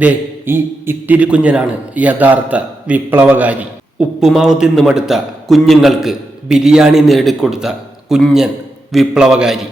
ദേ ഈ ഇത്തിരി കുഞ്ഞനാണ് യഥാർത്ഥ വിപ്ലവകാരി. ഉപ്പുമാവ് തിന്നുമടുത്ത കുഞ്ഞുങ്ങൾക്ക് ബിരിയാണി നേടിക്കൊടുത്ത കുഞ്ഞൻ വിപ്ലവകാരി.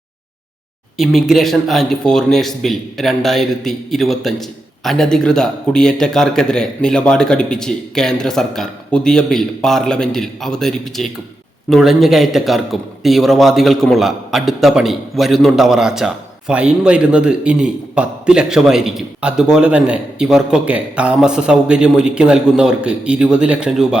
ഇമിഗ്രേഷൻ ആൻഡ് ഫോറിനേഴ്സ് ബിൽ രണ്ടായിരത്തി ഇരുപത്തഞ്ച് അനധികൃത കുടിയേറ്റക്കാർക്കെതിരെ നിലപാട് കടുപ്പിച്ച് കേന്ദ്ര സർക്കാർ പുതിയ ബിൽ പാർലമെന്റിൽ അവതരിപ്പിച്ചേക്കും. നുഴഞ്ഞുകയറ്റക്കാർക്കും തീവ്രവാദികൾക്കുമുള്ള അടുത്ത പണി വരുന്നുണ്ടവറാച്ച ഫൈൻ വരുന്നത് ഇനി പത്ത് ലക്ഷമായിരിക്കും. അതുപോലെ തന്നെ ഇവർക്കൊക്കെ താമസ സൗകര്യം ഒരുക്കി നൽകുന്നവർക്ക് ഇരുപത് ലക്ഷം രൂപ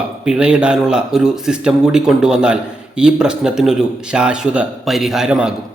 പിഴയിടാനുള്ള ഒരു സിസ്റ്റം കൂടി കൊണ്ടുവന്നാൽ ഈ പ്രശ്നത്തിനൊരു ശാശ്വത പരിഹാരമാകും.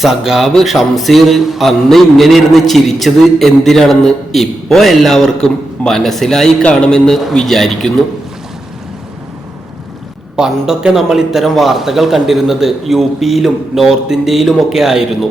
സഖാവ് ഷംസീർ അന്ന് ഇങ്ങനെ ഇരുന്ന് ചിരിച്ചത് എന്തിനാണെന്ന് ഇപ്പോ എല്ലാവർക്കും മനസ്സിലായി കാണുമെന്ന് വിചാരിക്കുന്നു. പണ്ടൊക്കെ നമ്മൾ ഇത്തരം വാർത്തകൾ കണ്ടിരുന്നത് യു പിയിലും നോർത്ത് ഇന്ത്യയിലുമൊക്കെ ആയിരുന്നു.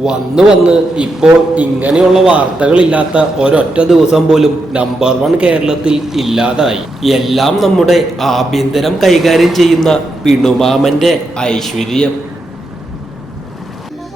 വന്ന് വന്ന് ഇപ്പോൾ ഇങ്ങനെയുള്ള വാർത്തകളില്ലാത്ത ഒരൊറ്റ ദിവസം പോലും നമ്പർ വൺ കേരളത്തിൽ ഇല്ലാതായി. എല്ലാം നമ്മുടെ ആഭ്യന്തരം കൈകാര്യം ചെയ്യുന്ന പിണുമാമന്റെ ഐശ്വര്യം.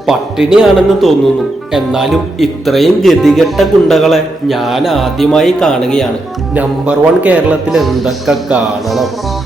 പട്ടിണിയാണെന്ന് തോന്നുന്നു. എന്നാലും ഇത്രയും ഗതികെട്ട ഗുണ്ടകളെ ഞാൻ ആദ്യമായി കാണുകയാണ്. നമ്പർ വൺ കേരളത്തിൽ എന്തൊക്കെ കാണണം?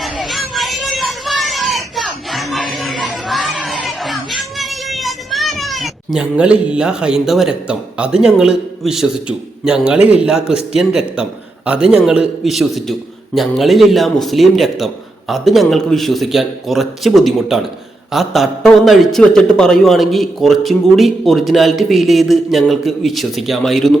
ഞങ്ങളില്ല ഹൈന്ദവ രക്തം. അത് ഞങ്ങൾ വിശ്വസിച്ചു. ഞങ്ങളിലില്ല ക്രിസ്ത്യൻ രക്തം. അത് ഞങ്ങൾ വിശ്വസിച്ചു. ഞങ്ങളിലില്ല മുസ്ലിം രക്തം. അത് ഞങ്ങൾക്ക് വിശ്വസിക്കാൻ കുറച്ച് ബുദ്ധിമുട്ടാണ്. ആ തട്ട ഒന്ന് അഴിച്ചു വെച്ചിട്ട് പറയുവാണെങ്കിൽ കുറച്ചും കൂടി ഒറിജിനാലിറ്റി ഫീൽ ചെയ്ത് ഞങ്ങൾക്ക് വിശ്വസിക്കാമായിരുന്നു.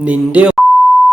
നിന്റെ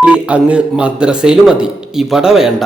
അങ്ങ് മദ്രസയിൽ മതി. ഇവിടെ വേണ്ട.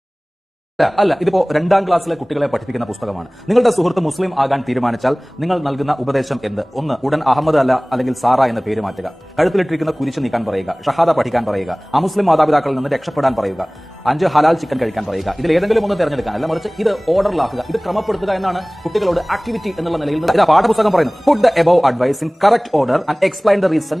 അല്ല, ഇതിപ്പോ രണ്ടാം ക്ലാസ്സിലെ കുട്ടികളെ പഠിപ്പിക്കുന്ന പുസ്തകമാണ്. നിങ്ങളുടെ സുഹൃത്ത് മുസ്ലിം ആകാൻ തീരുമാനിച്ചാൽ നിങ്ങൾ നൽകുന്ന ഉപദേശം എന്ത്? ഒന്ന് ഉടൻ അഹമ്മദ് അല്ല അല്ലെങ്കിൽ സാറ എന്ന പേര് മാറ്റുക. കഴുത്തിലിട്ടിരിക്കുന്ന കുരിശ് നീക്കാൻ പറയുക ഷഹാദ പഠിക്കാൻ പറയുക അമുസ്ലിം മാതാപിതാക്കളിൽ നിന്ന് രക്ഷപ്പെടാൻ പറയുക അഞ്ച് ഹലാൽ ചിക്കൻ കഴിക്കാൻ പറയുക ഇതിൽ ഏതെങ്കിലും ഒന്ന് തിരഞ്ഞെടുക്കാൻ അല്ല മറിച്ച് ഇത് ഓർഡറിലാക്കുക ഇത് ക്രമപ്പെടുത്തുക എന്നാണ് കുട്ടികളോട് ആക്ടിവിറ്റി എന്നുള്ള നിലയിൽ ഇതാ പാഠപുസ്തകം പറയുന്നു put the above advice in correct order and explain the reason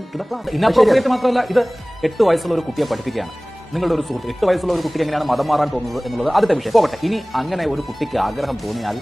inappropriate മാത്രമല്ല ഇത് എട്ട് വയസ്സുള്ള ഒരു കുട്ടിയെ പഠിപ്പിക്കുകയാണ്. നിങ്ങളുടെ ഒരു സുഹൃത്ത് എട്ട് വയസ്സുള്ള ഒരു കുട്ടിക്ക് എങ്ങനെയാണ് മതം മാറാൻ തോന്നുന്നത് എന്നുള്ളത് ആദ്യത്തെ വിഷയം. പോകട്ടെ. ഇനി അങ്ങനെ ഒരു കുട്ടിക്ക് ആഗ്രഹം തോന്നിയാൽ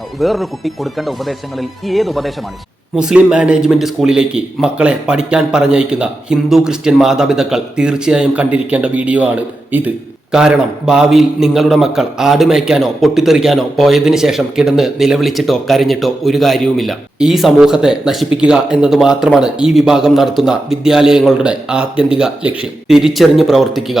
വേറൊരു കുട്ടി കൊടുക്കേണ്ട ഉപദേശങ്ങളിൽ ഈ ഏത് ഉപദേശമാണ്? മുസ്ലിം മാനേജ്മെന്റ് സ്കൂളിലേക്ക് മക്കളെ പഠിക്കാൻ പറഞ്ഞയക്കുന്ന ഹിന്ദു ക്രിസ്ത്യൻ മാതാപിതാക്കൾ തീർച്ചയായും കണ്ടിരിക്കേണ്ട വീഡിയോ ആണ് ഇത്. കാരണം ഭാവിയിൽ നിങ്ങളുടെ മക്കൾ ആട് മേയ്ക്കാനോ പൊട്ടിത്തെറിക്കാനോ പോയതിനു ശേഷം കിടന്ന് നിലവിളിച്ചിട്ടോ കരഞ്ഞിട്ടോ ഒരു കാര്യവുമില്ല. ഈ സമൂഹത്തെ നശിപ്പിക്കുക എന്നത് മാത്രമാണ് ഈ വിഭാഗം നടത്തുന്ന വിദ്യാലയങ്ങളുടെ ആത്യന്തിക ലക്ഷ്യം. തിരിച്ചറിഞ്ഞ് പ്രവർത്തിക്കുക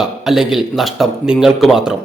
അല്ലെങ്കിൽ നഷ്ടം നിങ്ങൾക്ക് മാത്രം.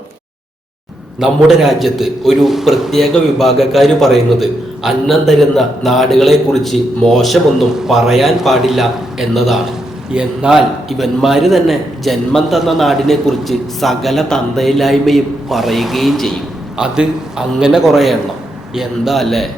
നമ്മുടെ രാജ്യത്ത് ഒരു പ്രത്യേക വിഭാഗക്കാർ പറയുന്നത് അന്നം തരുന്ന നാടുകളെക്കുറിച്ച് മോശമൊന്നും പറയാൻ പാടില്ല എന്നതാണ്. എന്നാൽ ഇവന്മാര് തന്നെ ജന്മം തന്ന നാടിനെക്കുറിച്ച് സകല തന്തയില്ലായ്മയും പറയുകയും ചെയ്യും. അത് അങ്ങനെ കുറേ എണ്ണം. എന്താ അല്ലേ?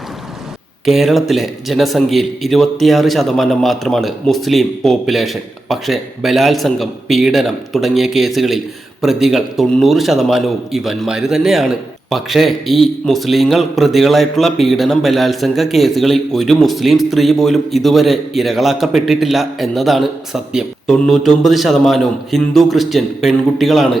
കേരളത്തിലെ ജനസംഖ്യയിൽ ഇരുപത്തിയാറ് ശതമാനം മാത്രമാണ് മുസ്ലിം പോപ്പുലേഷൻ. പക്ഷേ ബലാത്സംഗം പീഡനം തുടങ്ങിയ കേസുകളിൽ പ്രതികൾ തൊണ്ണൂറ് ശതമാനവും ഇവന്മാർ തന്നെയാണ്. പക്ഷേ ഈ മുസ്ലിങ്ങൾ പ്രതികളായിട്ടുള്ള പീഡനം ബലാത്സംഗ കേസുകളിൽ ഒരു മുസ്ലിം സ്ത്രീ പോലും ഇതുവരെ ഇരകളാക്കപ്പെട്ടിട്ടില്ല എന്നതാണ് സത്യം. തൊണ്ണൂറ്റൊമ്പത് ശതമാനവും ഹിന്ദു ക്രിസ്ത്യൻ പെൺകുട്ടികളാണ്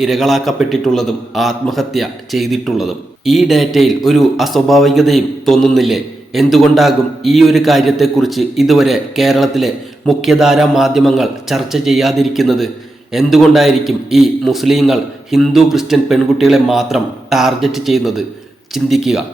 ഇരകളാക്കപ്പെട്ടിട്ടുള്ളതും ആത്മഹത്യ ചെയ്തിട്ടുള്ളതും. ഈ ഡാറ്റയിൽ ഒരു അസ്വാഭാവികതയും തോന്നുന്നില്ലേ? എന്തുകൊണ്ടാകും ഈ ഒരു കാര്യത്തെക്കുറിച്ച് ഇതുവരെ കേരളത്തിലെ മുഖ്യധാരാ മാധ്യമങ്ങൾ ചർച്ച ചെയ്യാതിരിക്കുന്നത്? എന്തുകൊണ്ടായിരിക്കും ഈ മുസ്ലിങ്ങൾ ഹിന്ദു ക്രിസ്ത്യൻ പെൺകുട്ടികളെ മാത്രം ടാർഗറ്റ് ചെയ്യുന്നത്? ചിന്തിക്കുക.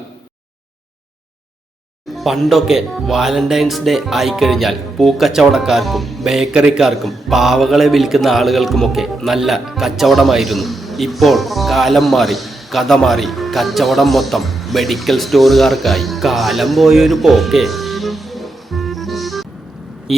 പണ്ടൊക്കെ വാലന്റൈൻസ് ഡേ ആയിക്കഴിഞ്ഞാൽ പൂക്കച്ചവടക്കാർക്കും ബേക്കറിക്കാർക്കും പാവകളെ വിൽക്കുന്ന ആളുകൾക്കുമൊക്കെ നല്ല കച്ചവടമായിരുന്നു. ഇപ്പോൾ കാലം മാറി കഥ മാറി കച്ചവടം മൊത്തം മെഡിക്കൽ സ്റ്റോറുകാർക്കായി. കാലം പോയൊരു പോക്കേ.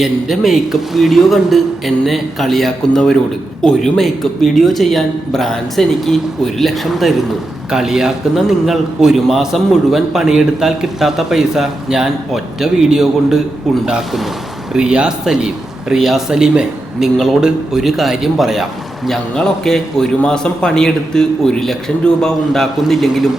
എന്റെ മേക്കപ്പ് വീഡിയോ കണ്ട് എന്നെ കളിയാക്കുന്നവരോട് ഒരു മേക്കപ്പ് വീഡിയോ ചെയ്യാൻ ബ്രാൻഡ്സ് എനിക്ക് ഒരു ലക്ഷം തരുന്നു. കളിയാക്കുന്ന നിങ്ങൾ ഒരു മാസം മുഴുവൻ പണിയെടുത്താൽ കിട്ടാത്ത പൈസ ഞാൻ ഒറ്റ വീഡിയോ കൊണ്ട് ഉണ്ടാക്കുന്നു. റിയാസ് സലീം റിയാസ് സലീമെ നിങ്ങളോട് ഒരു കാര്യം പറയാം. ഞങ്ങളൊക്കെ ഒരു മാസം പണിയെടുത്ത് ഒരു ലക്ഷം രൂപ ഉണ്ടാക്കുന്നില്ലെങ്കിലും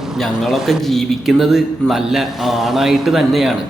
ഞങ്ങളൊക്കെ ജീവിക്കുന്നത് നല്ല ആണായിട്ട് തന്നെയാണ്.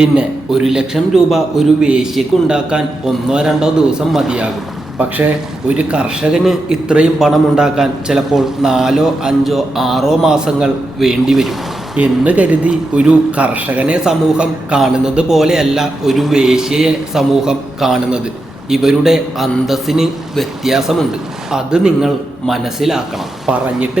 പിന്നെ ഒരു ലക്ഷം രൂപ ഒരു വേശ്യക്ക് ഉണ്ടാക്കാൻ ഒന്നോ രണ്ടോ ദിവസം മതിയാകും. പക്ഷേ ഒരു കർഷകന് ഇത്രയും പണം ഉണ്ടാക്കാൻ ചിലപ്പോൾ നാലോ അഞ്ചോ ആറോ മാസങ്ങൾ വേണ്ടിവരും എന്ന് കരുതി ഒരു കർഷകനെ സമൂഹം കാണുന്നത് പോലെയല്ല ഒരു വേശ്യയെ സമൂഹം കാണുന്നത്. ഇവരുടെ അന്തസ്സിന് വ്യത്യാസമുണ്ട്. അത് നിങ്ങൾ മനസ്സിലാക്കണം. പറഞ്ഞിട്ട്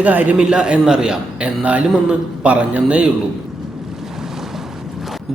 കാര്യമില്ല എന്നറിയാം. എന്നാലും ഒന്ന് പറഞ്ഞെന്നേയുള്ളൂ.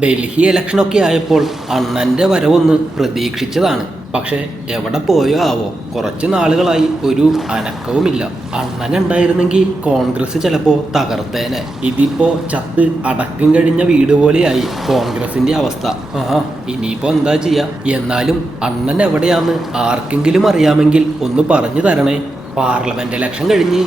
ഡൽഹി ഇലക്ഷനൊക്കെ ആയപ്പോൾ അണ്ണന്റെ വരവൊന്ന് പ്രതീക്ഷിച്ചതാണ്. പക്ഷേ എവിടെ പോയോ ആവോ കുറച്ച് നാളുകളായി ഒരു അനക്കവുമില്ല. അണ്ണൻ ഉണ്ടായിരുന്നെങ്കിൽ കോൺഗ്രസ് ചിലപ്പോൾ തകർത്തേനെ. ഇതിപ്പോ ചത്ത് അടക്കം കഴിഞ്ഞ വീട് പോലെയായി കോൺഗ്രസിന്റെ അവസ്ഥ. ആഹാ ഇനിയിപ്പോ എന്താ ചെയ്യാ? എന്നാലും അണ്ണൻ എവിടെയാന്ന് ആർക്കെങ്കിലും അറിയാമെങ്കിൽ ഒന്ന് പറഞ്ഞു തരണേ. പാർലമെന്റ് ഇലക്ഷൻ കഴിഞ്ഞ്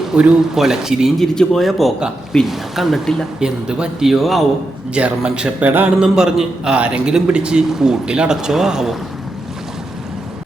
ഒരു കൊലച്ചിരിയും ചിരിച്ചു പോയ പോക്ക. പിന്നെ കണ്ടിട്ടില്ല. എന്ത് പറ്റിയോ ആവോ? ജർമ്മൻ ഷെപ്പേഡാണെന്നും പറഞ്ഞ് ആരെങ്കിലും പിടിച്ച് കൂട്ടിലടച്ചോ ആവോ?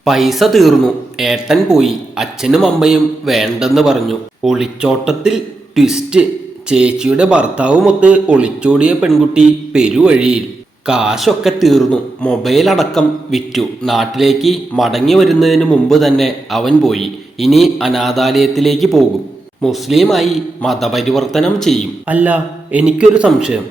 പൈസ തീർന്നു. ഏട്ടൻ പോയി. അച്ഛനും അമ്മയും വേണ്ടെന്ന് പറഞ്ഞു. ഒളിച്ചോട്ടത്തിൽ ട്വിസ്റ്റ് ചേച്ചിയുടെ ഭർത്താവുമൊത്ത് ഒളിച്ചോടിയ പെൺകുട്ടി പെരുവഴിയിൽ. കാശൊക്കെ തീർന്നു. മൊബൈൽ അടക്കം വിറ്റു. നാട്ടിലേക്ക് മടങ്ങി വരുന്നതിന് മുമ്പ് തന്നെ അവൻ പോയി. ഇനി അനാഥാലയത്തിലേക്ക് പോകും. മുസ്ലിമായി മതപരിവർത്തനം ചെയ്യും. അല്ല എനിക്കൊരു സംശയം.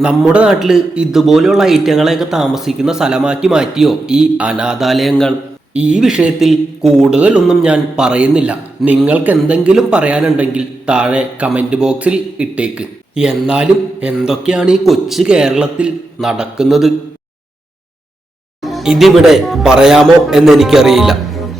നമ്മുടെ നാട്ടിൽ ഇതുപോലെയുള്ള ഐറ്റങ്ങളെയൊക്കെ താമസിക്കുന്ന സ്ഥലമാക്കി മാറ്റിയോ ഈ അനാഥാലയങ്ങൾ? ഈ വിഷയത്തിൽ കൂടുതലൊന്നും ഞാൻ പറയുന്നില്ല. നിങ്ങൾക്ക് എന്തെങ്കിലും പറയാനുണ്ടെങ്കിൽ താഴെ കമന്റ് ബോക്സിൽ ഇട്ടേക്ക്. എന്നാലും എന്തൊക്കെയാണ് ഈ കൊച്ചു കേരളത്തിൽ നടക്കുന്നത്? ഇതിവിടെ പറയാമോ എന്ന് എനിക്കറിയില്ല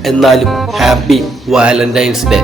എന്നാലും ഹാപ്പി വാലന്റൈൻസ് ഡേ.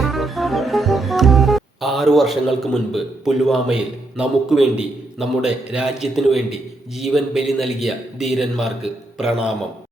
ആറു വർഷങ്ങൾക്ക് മുൻപ് പുൽവാമയിൽ നമുക്ക് വേണ്ടി നമ്മുടെ രാജ്യത്തിനു വേണ്ടി ജീവൻ ബലി നൽകിയ ധീരന്മാർക്ക് പ്രണാമം.